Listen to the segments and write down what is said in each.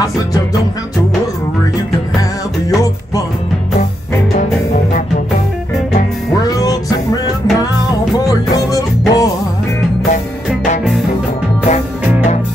I said you don't have to worry, you can have your fun. Well, take me now for your little boy.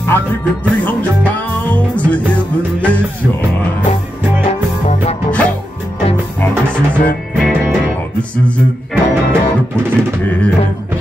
I'll give you 300 pounds of heavenly joy. Oh, this is it. Oh, this is it. Look what you did.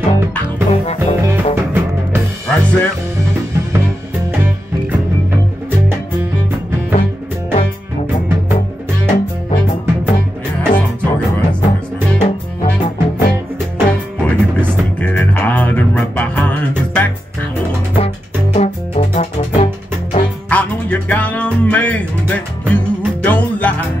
I know you got a man that you don't like.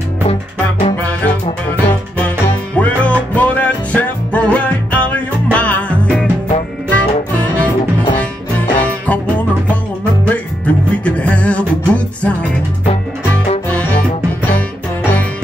Well, boy, that chap right out of your mind. Come on up on the baby, we can have a good time.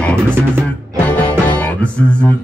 Oh, this is it. Oh, this is it.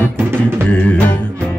Look what you did.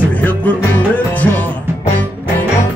Pounds of heavenly joy.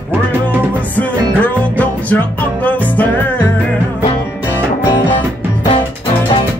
Well, listen, girl, don't you understand?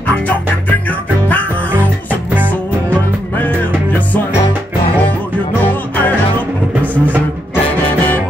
I'm talking 300 pounds of muscle and man. Yes, I am. Oh, you know I am. This is it.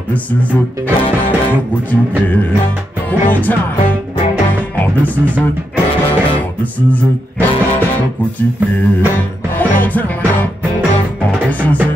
This is it. Look what you get. One more time. Oh, this is it. Oh, this is it. Look what you get. One more time this is it.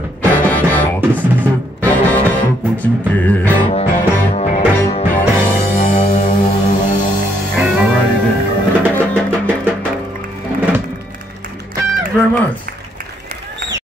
here.